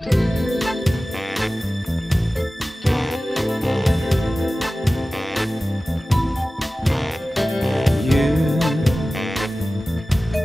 You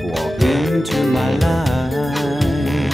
walk into my life.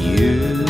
You,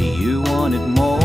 you wanted more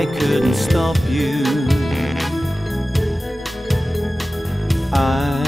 I couldn't stop you. I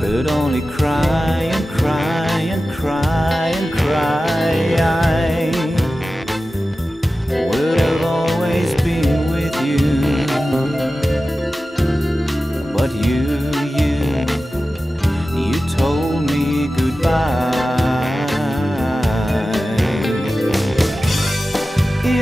could only cry and cry and cry and cry. I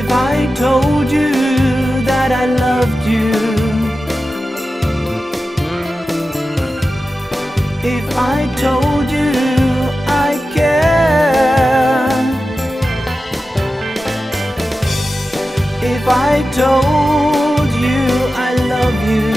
If I told you that I loved you, if I told you I care, if I told you I love you,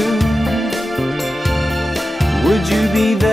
would you be there?